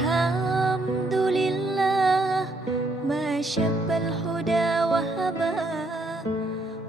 الحمد لله ما شب الهدى وهبى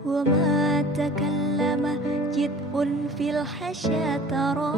وما تكلم جدء في الحشا ترى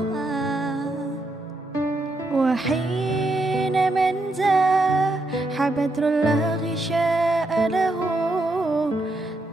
وحين من زاح بدر الله غشاء له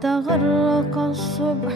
تغرق الصبح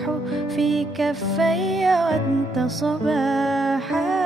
في كفي وانت صباحا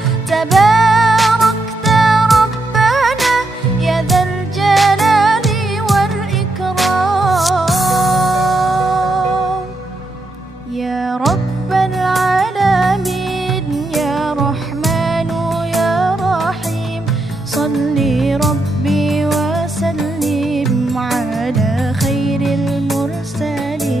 على خير المرسلين.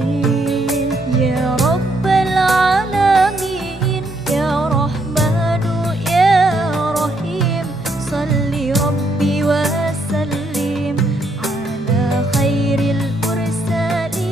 يا رب العالمين يا رحمن يا رحيم صل ربي وسلم على خير المرسلين.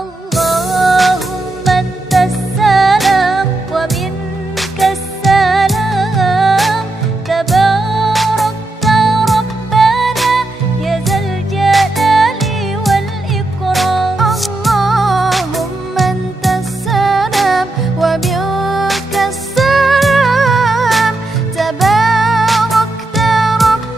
الله